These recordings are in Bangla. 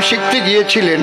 শিখতে গিয়েছিলেন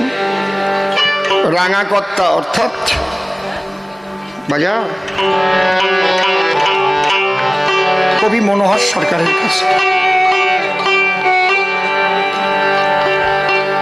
রাঙাকর্তা, অর্থাৎ বাজা কবি মনোহর সরকারের কাছে।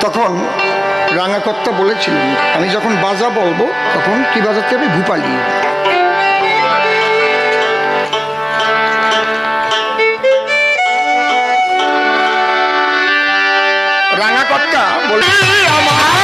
তখন রাঙাকর্তা বলেছিলেন, আমি যখন বাজা বলব, তখন কি বাজাতে হবে? ভূপালি। রাঙাকর্তা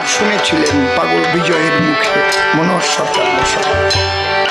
তিনবার শুনেছিলেন পাগল বিজয়ের মুখে মনোহর সরকার মশাই।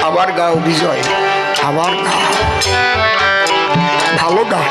আবার গাও বিজয়, আবার গাও ভালো গা।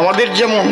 আমাদের যেমন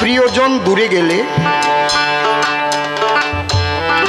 প্রিয়জন দূরে গেলে,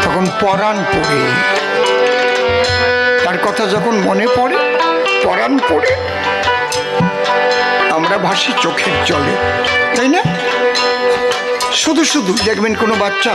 তখন পরাণ পড়ে। তার কথা যখন মনে পড়ে, পরাণ পড়ে। আমরা ভাসি চোখের জলে। তাই না? শুধু শুধু দেখবেন কোনো বাচ্চা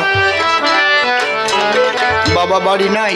বাবা বাড়ি নাই,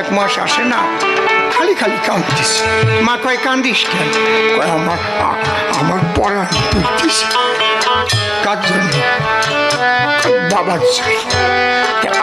এক মাস আসে না, খালি খালি কান্দিস মা কয়, কান্দিস কেন? আমার আমার পড়ান পড়তিস কার জন্য? বাবার জন্য।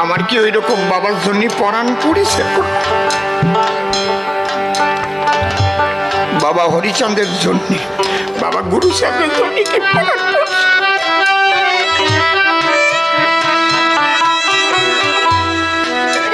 আমার কি ওই রকম বাবার জন্য পড়ান পড়েছে? বাবা হরিচাঁদের জন্য বাবা পড়ান পড়ছে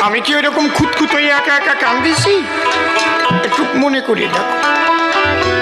আমি কি ওইরকম খুঁতখুত হয়ে একা একা কান্দিছি? একটু মনে করিয়ে দেখো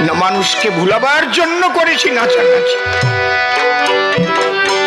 না মানুষকে ভুলাবার জন্য করেছি নাচানাচি।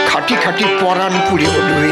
খাটি খাটি পরাণ পুড়ে উঠবে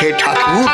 হে ঠাকুর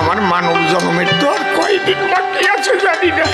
আমার মানব জন্মের তো আর কয়দিন বাকি আছে জানি না।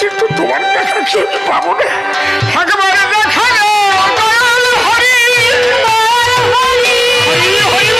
কিন্তু তোমার দেখা কেউ পাবো না। একেবারে দেখা হরি হরি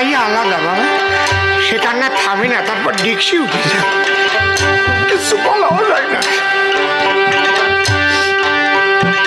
কান্নাই আলাদা বাবা সে কান্না থামে না, তারপর ডিক্সি উঠে না।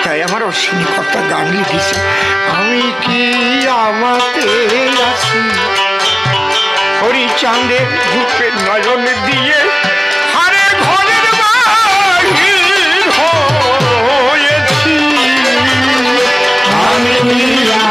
তাই আমার অশ্বিনী কর্তা গান লিখেছে আমি কি আমাতে আছি? হরিচাঁদের রূপের নয়ন দিয়ে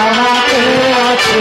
আমাতে আছি?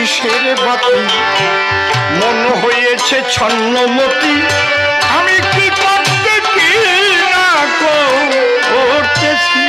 বিষের বাতি? মন হয়েছে ছন্নমতি। আমি কি করতে কি না করতেছি?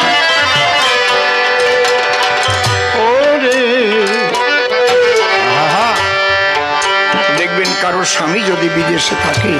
ওরে। কারও স্বামী যদি বিদেশে থাকে,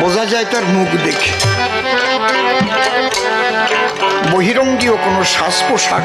বোঝা যায় তার মুখ দেখে। বহিরঙ্গীয় কোনো সাজ পোশাক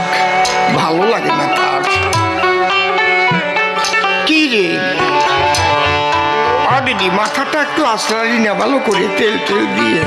ভালো লাগে না তার। রে। দিদি মাথাটা একটু আশ্রারি না, ভালো করে তেল তেল দিয়ে।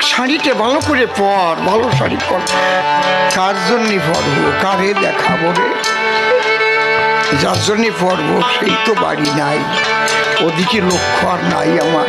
শাড়িটা ভালো করে পর, ভালো শাড়ি পর। কার জন্য পরবো, কারে দেখাবো রে? যার জন্য পরবো, সেই তো বাড়ি নাই। ওদিকে লক্ষ্য আর নাই আমার।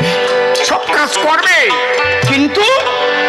সব কাজ করবে, কিন্তু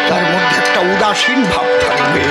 তার মধ্যে একটা উদাসীন ভাব থাকবে।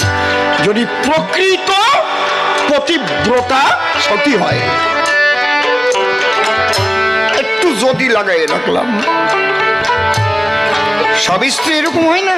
যদি প্রকৃত পতিব্রতা সতী হয়। একটু যদি লাগাই রাখলাম সব স্ত্রী এরকম হয় না?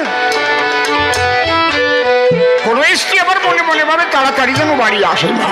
কোন স্ত্রী আবার মনে মনে ভাবে তাড়াতাড়ি যেন বাড়ি আসে না।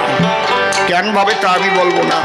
কেন ভাবে তা আমি বলব না।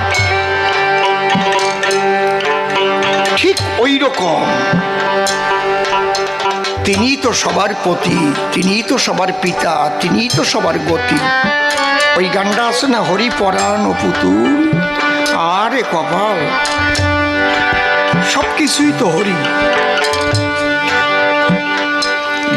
ঠিক ওই রকম। তিনিই তো সবার পতি, তিনিই তো সবার পিতা, তিনিই তো সবার গতি। ওই গানটা আছে না হরি পরাণ ও পুতুল? আরে কপাল সব কিছুই তো হরি।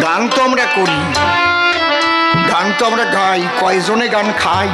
গান তো আমরা করি, গান তো আমরা গাই, কয়জনে গান খাই?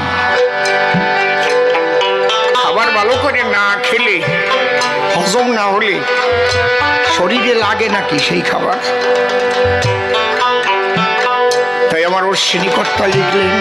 খাবার ভালো করে না খেলে, হজম না হলে শরীরে লাগে নাকি সেই খাবার? তাই আমার অশ্বিনী কর্তা লিখলেন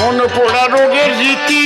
মন পোড়া রোগের রীতি।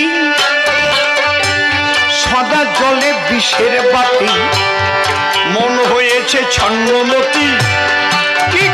সদা জলে বিষের বাতি। মন হয়েছে ছন্নমতি। কি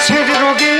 গাছের রোগে।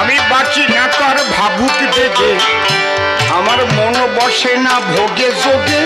আমি বাঁচি না তার ভাবুক দেখে আমার মন বসে না ভোগে যোগে।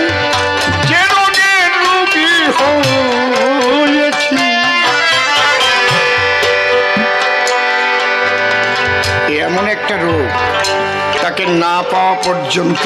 এমন একটা রোগ, তাকে না পাওয়া পর্যন্ত।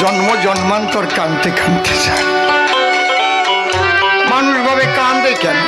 জন্ম জন্মান্তর কানতে কানতে যায়। ভাবে কেন?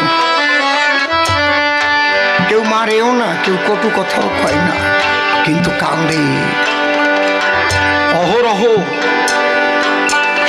কেউ মারেও না, কেউ কটু কথাও কয় না, কিন্তু কান্দে। অহরহ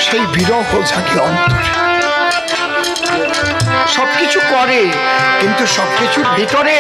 সেই বিরহ জাগে অন্তরে। সবকিছু করে, কিন্তু সবকিছুর ভিতরে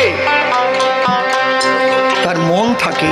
তার মন থাকে,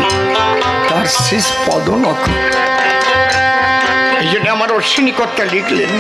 তার শেষ পদনক। এই জন্য আমার অশ্বিনীকর্তা লিখলেন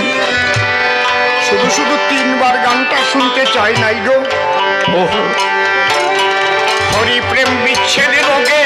শুধু শুধু তিনবার গানটা শুনতে চাই নাই গো। হরি প্রেম বিচ্ছেদের রোগে।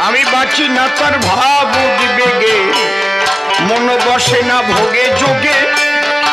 আমি বাঁচি না তার ভাব উদ্বেগে। মন বসে না ভোগে যোগে।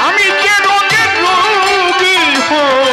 আমি যে রোগের রোগী হয়েছি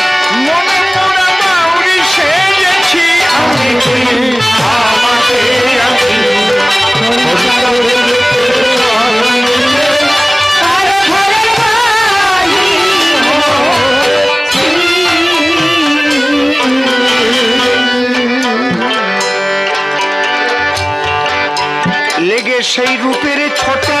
সেই রূপের ছটা।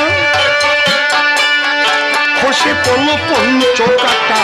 খসে পড়ল পঞ্চকাটা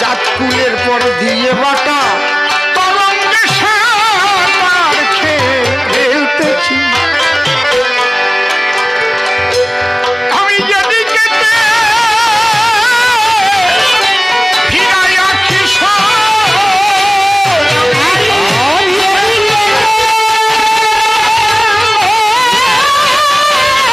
জাতকুলের পর দিয়ে বাটা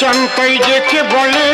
চান্তাই যেকে বলে,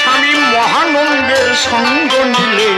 স্বামী মহানন্দের সঙ্গ নিলে,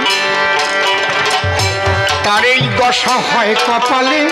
তার এই দশা হয় কপালে,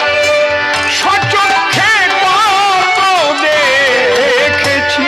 সচক্ষে দেখেছি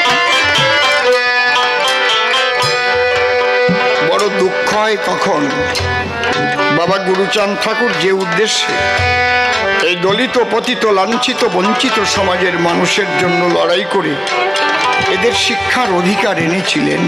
বড় দুঃখ হয় তখন বাবা গুরুচাঁদ ঠাকুর যে উদ্দেশ্যে এই দলিত, পতিত, লাঞ্ছিত, বঞ্চিত সমাজের মানুষের জন্য লড়াই করে এদের শিক্ষার অধিকার এনেছিলেন।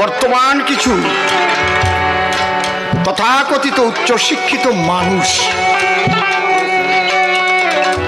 বর্তমান কিছু তথাকথিত উচ্চশিক্ষিত মানুষ,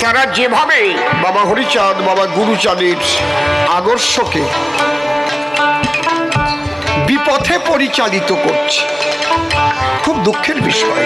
তারা যেভাবে বাবা হরিচাঁদ, বাবা গুরুচাঁদের আদর্শকে বিপথে পরিচালিত করছে। খুব দুঃখের বিষয়।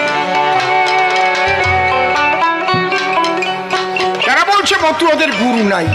তারা বলছে, মতুয়াদের গুরু নাই।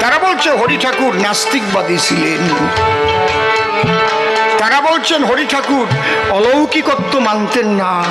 তারা বলছে হরি ঠাকুর নাস্তিকবাদী ছিলেন। তারা বলছেন হরি ঠাকুর অলৌকিকত্ব মানতেন না।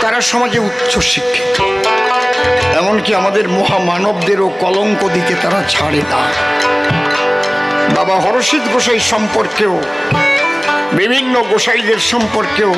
তারা সমাজে উচ্চ শিক্ষিত। এমনকি আমাদের মহামানবদেরও কলঙ্ক দিতে তারা ছাড়ে না। বাবা হরষিত গোসাই সম্পর্কেও, বিভিন্ন গোসাইদের সম্পর্কেও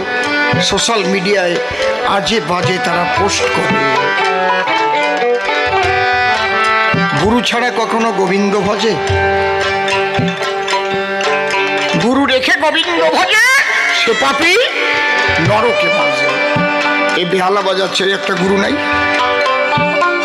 সোশ্যাল মিডিয়ায় আজে বাজে তারা পোস্ট করে। গুরু ছাড়া কখনো গোবিন্দ ভজে? গুরু রেখে গোবিন্দ ভজে? সে পাপি নরকে বাজে এই বেহালা বাজার ছেড়ে একটা গুরু নাই?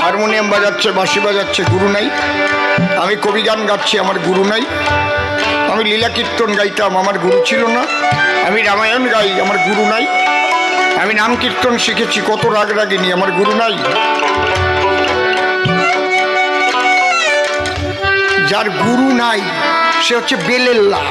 হারমোনিয়াম বাজাচ্ছে, বাঁশি বাজাচ্ছে, গুরু নাই। আমি কবি গান গাচ্ছি, আমার গুরু নাই। আমি লীলা কীর্তন গাইতাম, আমার গুরু ছিল না। আমি রামায়ণ গাই, আমার গুরু নাই। আমি নাম কীর্তন শিখেছি, কত রাগ রাগিনী, আমার গুরু নাই। যার গুরু নাই, সে হচ্ছে বেলেল্লা।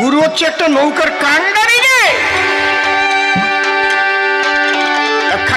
গুরু হচ্ছে একটা নৌকার কান্ডারি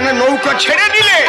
রে নৌকা ছেড়ে দিলে,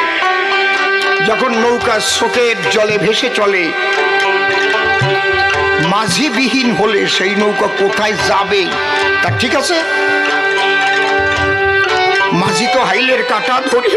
যখন নৌকা স্রোতের জলে ভেসে চলে, মাঝিবিহীন হলে সেই নৌকা কোথায় যাবে? তা ঠিক আছে? মাঝি তো হাইলের কাটা ধরে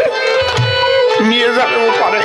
নিয়ে যাবে ও পারে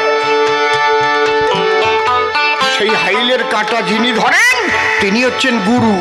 সেই হাইলের কাটা যিনি ধরেন, তিনি হচ্ছেন গুরু।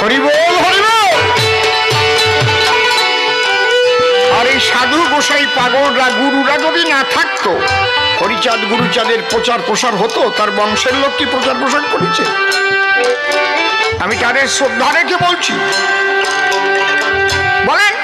হরিবল হরিবল! আর এই সাধু গোসাই পাগলরা গুরুরা যদি না থাকতো, হরিচাঁদ গুরুচাঁদের প্রচার প্রসার হতো, তার বংশের লোক কি প্রচার প্রসার করেছে। আমি তাদের শ্রদ্ধা রেখে বলছি। বলেন।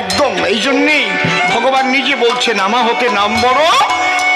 একদম, এই জন্যেই ভগবান নিজে বলছেন, আমা হতে নাম বড়,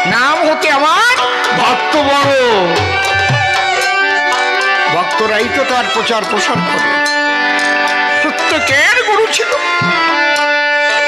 নাম হতে আমার ভক্ত বড়। ভক্তরাই তো তার প্রচার প্রসার করে। প্রত্যেকের গুরু ছিল।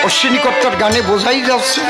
অশ্বিনীকর্তার গানে বোঝাই যাচ্ছে।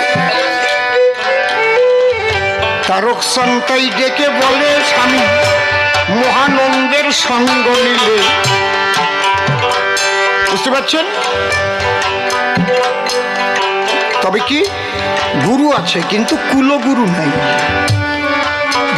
তারক সন্তাই ডেকে বলে, স্বামী, মহানন্দের সঙ্গ নিলে। বুঝতে পারছেন? তবে কি? গুরু আছে, কিন্তু কুলগুরু নাই।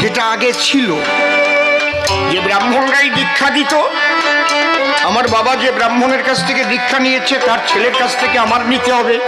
যেটা আগে ছিল যে ব্রাহ্মণরাই দীক্ষা দিত, আমার বাবা যে ব্রাহ্মণের কাছ থেকে দীক্ষা নিয়েছে, তার ছেলের কাছ থেকে আমার নিতে হবে।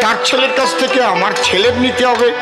তার ছেলের কাছ থেকে আমার ছেলের নিতে হবে।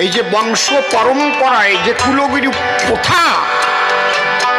এই যে বংশ পরম্পরায় যে কুলগুরু প্রথা,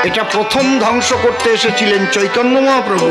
এটা প্রথম ধ্বংস করতে এসেছিলেন চৈতন্য মহাপ্রভু।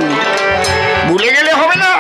ভুলে গেলে হবে না।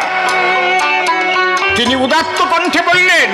তিনি উদাত্ত কণ্ঠে বললেন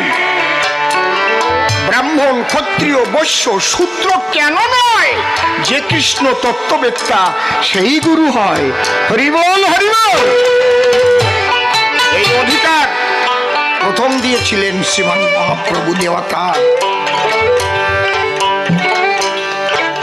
ব্রাহ্মণ, ক্ষত্রিয়, বৈশ্য, শূদ্র কেন নয়? যে কৃষ্ণ তত্ত্ববেত্তা, সেই গুরু হয়। হরিবল হরিবল! এই অধিকার প্রথম দিয়েছিলেন শ্রীমান মহাপ্রভু দেবতার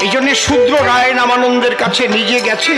এই জন্য শূদ্র রায় নামানন্দের কাছে নিজে গেছে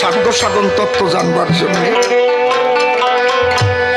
সাধ্য সাধন তত্ত্ব জানবার জন্য।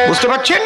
বুঝতে পারছেন?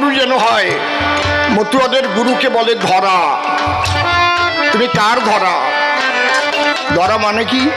গুরু যেন হয়। মতুয়াদের গুরুকে বলে ধরা। তুমি কার ধরা? ধরা মানে কি?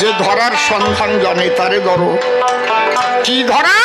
যে ধরার সন্ধান জানে, তারে ধরো। কি ধরা?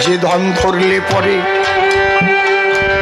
যে ধন ধরলে পরে,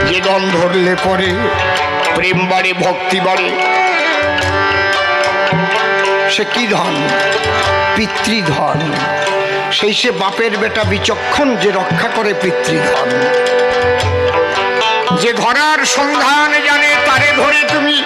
যে ধন ধরলে পরে, প্রেম বাড়ে, ভক্তি বাড়ে। সে কি ধন? পিতৃধন। সেই সে বাপের বেটা বিচক্ষণ যে রক্ষা করে পিতৃধন। যে ধরার সন্ধান জানে, তারে ধরে তুমি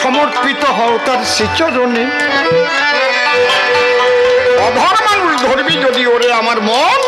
সমর্পিত হও তার শ্রীচরণে। অধর মানুষ ধরবি যদি ওরে আমার মন,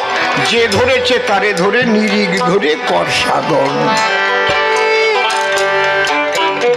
যে ধরেছে তারে ধরে নিরিগ ধরে কর সাধন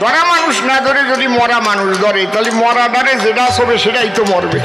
ধরা মানুষ না ধরে যদি মরা মানুষ ধরে, তাহলে মরা ধরে যেটা হবে সেটাই তো মরবে।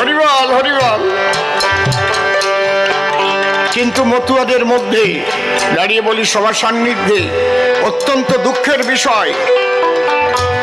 হরিবল হরিবল কিন্তু মতুয়াদের মধ্যে দাঁড়িয়ে বলি সবার সান্নিধ্যে অত্যন্ত দুঃখের বিষয়,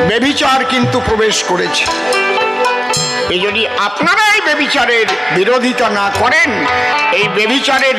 বেবিচার কিন্তু প্রবেশ করেছে। এই যদি আপনারা এই বেবিচারের বিরোধিতা না করেন, এই বেবিচারের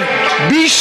বিষ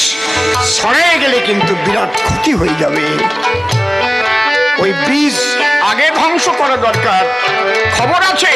ছড়ায় গেলে কিন্তু বিরাট ক্ষতি হয়ে যাবে। ওই বীজ আগে ধ্বংস করা দরকার। খবর আছে,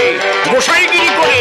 গোসাইগিরি করে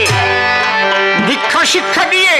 দীক্ষা শিক্ষা দিয়ে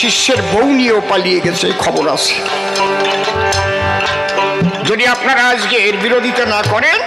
শিষ্যের বউ নিয়েও পালিয়ে গেছে, খবর আছে। যদি আপনারা আজকে এর বিরোধিতা না করেন,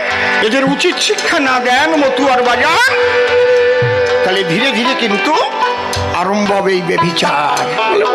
এদের উচিত শিক্ষা না দেন মতুয়ার বাজার, তাহলে ধীরে ধীরে কিন্তু আরম্ভ হবে এই বেবিচার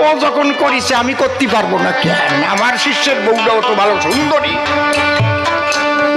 ও যখন করিছে, আমি করতে পারব না কেন? আমার শিষ্যের বউটাও তো ভালো, সুন্দরী।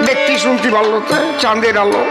দেখতে শুনতে ভালো তো চাঁদের আলো।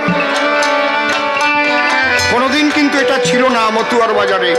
কোনোদিন কিন্তু এটা ছিল না মতুয়ার বাজারে।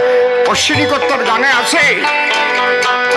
অশ্বিনীকর্তার গানে আছে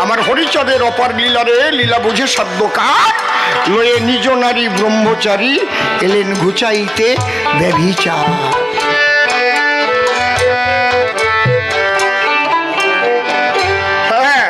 আমার হরিচরের অপার লীলারে লীলা বুঝে সাধ্যকার লয়ে নিজ নারী ব্রহ্মচারী এলেন ঘুচাইতে ব্যভিচার। হ্যাঁ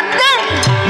একদম।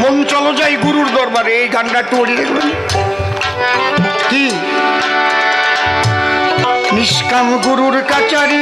মন চলো যাই গুরুর দরবারে এই গানটা একটু ওড়িয়ে কি নিষ্কাম গুরুর কাচারি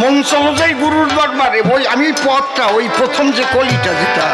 মন চলো গুরুর দরবারে। ওই আমি পথটা, ওই প্রথম যে কলিটা যেটা।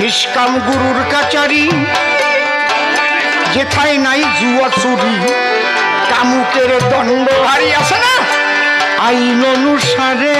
নিষ্কাম গুরুর কাচারি যেথায় নাই জুয়া চুরি, কামুকের দণ্ড ভারী আছে না? আইন অনুসারে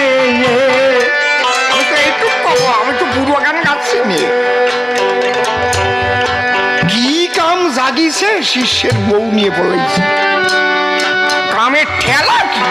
কাম শিষ্যের বউ নিয়ে বলেছে কামের ঠেলা কি?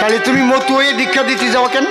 তাহলে তুমি মতো হয়ে দীক্ষা দিতে যাও কেন?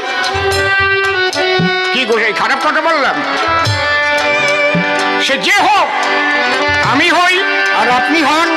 কি গোসাই খারাপ কথা বললাম? সে যে হোক, আমি হই আর আপনি হন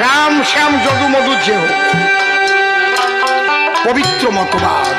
রাম শ্যাম যদু মধু যে হোক। পবিত্র মতবাদ।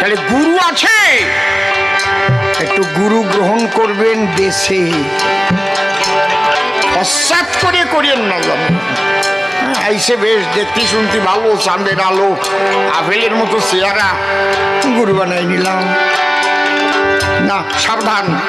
তাহলে গুরু আছে একটু গুরু গ্রহণ করবেন দেশে। পশ্চাৎ করে করিয়েন না যেন। হ্যাঁ, আইসে বেশ দেখতে শুনতে ভালো চাঁদের আলো আপেলের মতো চেহারা। গুরু বানাই নিলাম। না সাবধান।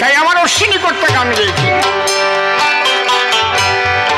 তাই আমার অশ্বিনী করতে গান গেয়েছি।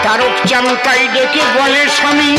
তারক চামকাই ডেকে বলে স্বামী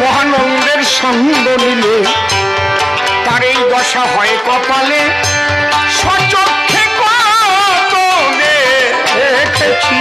মহানন্দের সঙ্গ নিলে তার এই দশা হয় কপালে। সচক্ষে কত দেখেছি।